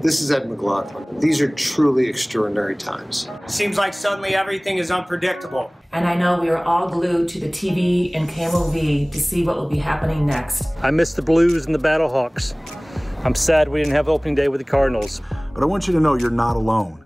This is Ed McLaughlin. These are truly extraordinary times. Seems like suddenly everything is unpredictable. And I know we are all glued to the TV and KMOV to see what will be happening next. I miss the Blues and the Battlehawks. I'm sad we didn't have opening day with the Cardinals. But I want you to know you're not alone.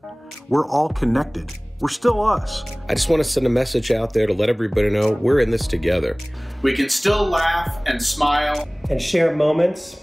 We're all connected. We're still us. I just want to send a message out there to let everybody know we're in this together. We can still laugh and smile and share moments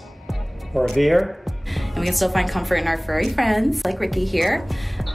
or a beer. And we can still find comfort in our furry friends like Ricky here.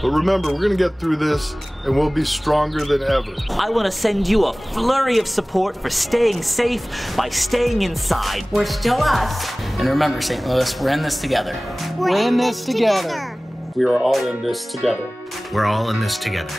But remember, we're going to get through this and we'll be stronger than ever. I want to send you a flurry of support for staying safe by staying inside. We're still us. And remember, St. Louis, we're in this together. We're, we're in this together. together. We are all in this together. We're all in this together.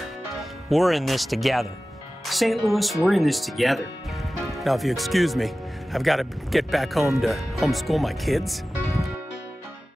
We're in this together. St. Louis, we're in this together. Now, if you excuse me, I've got to get back home to homeschool my kids.